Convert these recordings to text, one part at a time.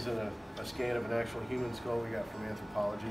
is a, a scan of an actual human skull we got from anthropology,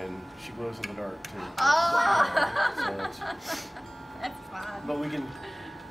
and she glows in the dark too. Oh, So that's fun. but we can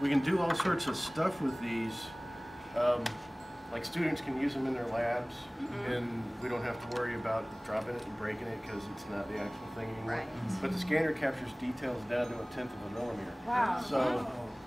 we can do all sorts of stuff with these. Um, like students can use them in their labs, Mm-hmm. and we don't have to worry about dropping it and breaking it because it's not the actual thing anymore. Right. But the scanner captures details down to a tenth of a millimeter. Wow. So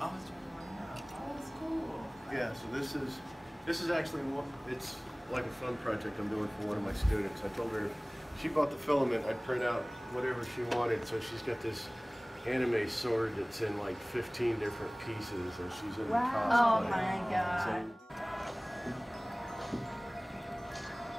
I was doing one now. Oh, that's cool. yeah, so this is this is actually. It's like a fun project I'm doing for one of my students. I told her she bought the filament, I'd print out whatever she wanted. So she's got this anime sword that's in like 15 different pieces, and she's in Wow. Oh cosplay. my god. So,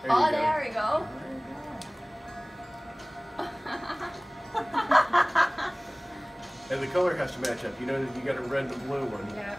There oh, you go. there we go. Oh and the color has to match up. You know, that you got a red and a blue one. Yeah.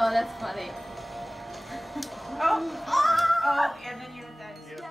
Oh, that's funny. Oh. Oh, and then you're that. Yeah.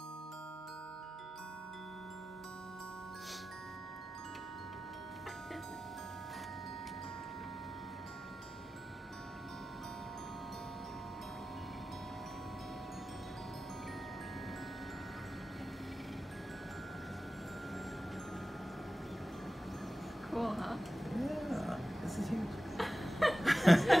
Cool, huh? Yeah, this is huge.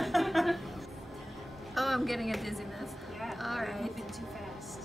dizziness. Yeah. All right. Too fast.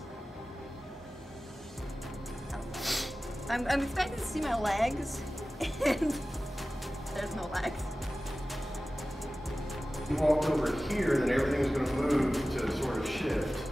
I'm, I'm expecting to see my legs, and there's no legs. If you walked over here, then everything's going to move to sort of shift.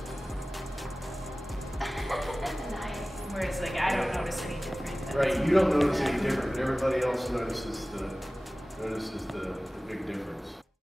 nice. Whereas, like, I don't notice any different. Right, you don't notice any different, but everybody else notices the notices the, the big